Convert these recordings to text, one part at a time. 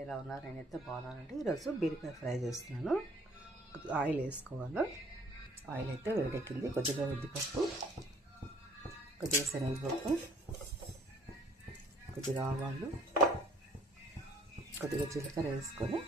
అందరూ ఎలా ఉన్నారు నేనైతే బాగున్నానండి. ఈరోజు బీరకాయ ఫ్రై చేస్తున్నాను. ఆయిల్ వేసుకోవాలి. ఆయిల్ అయితే వేడెక్కింది. కొద్దిగా ఉద్దిపప్పు కొద్దిగా శనగపప్పు కొద్దిగా ఆవాలు కొద్దిగా జీలకర్ర వేసుకొని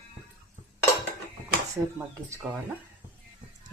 కొద్దిసేపు మగ్గించుకోవాలి.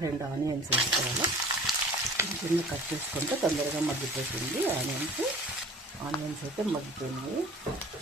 రెండు ఆనియన్స్ వేసుకోవాలి. చిన్న కట్ చేసుకుంటే తొందరగా మగ్గిపోతుంది. ఆనియన్స్ ఆనియన్స్ అయితే మగ్గిపోయినాయి.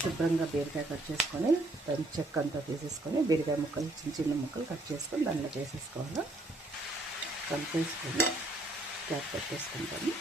శుభ్రంగా బీరకాయ కట్ చేసుకొని దాని చెక్క అంతా తీసేసుకొని బీరకాయ ముక్కలు చిన్న చిన్న ముక్కలు కట్ చేసుకొని దానిలో చేసేసుకోవాలి? కలిపేసుకొని క్యాప్ పెట్టేసుకుంటాము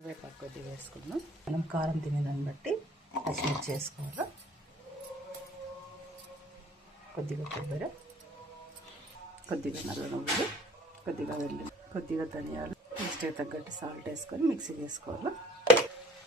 వేపాకు కొద్దిగా వేసుకుందాం. మనం కారం తినేదాన్ని బట్టి పచ్చిమిర్చి చేసుకోవాలి కొద్దిగా కొబ్బరి కొద్దిగా నల్ల నువ్వులు కొద్దిగా వెళ్ళి కొద్దిగా ధనియాలు టేస్ట్కి తగ్గట్టు సాల్ట్ వేసుకొని మిక్సీకి వేసుకోవాలి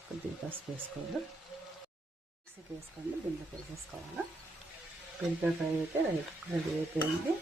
కొద్దిగా పసుపు వేసుకోవాలి? మిక్సీకి వేసుకొని బిందె వేసేసుకోవాలి బెండకాయ ఫ్రై అయితే రెడీ అయిపోయింది.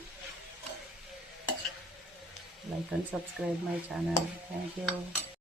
Like and subscribe my channel thank you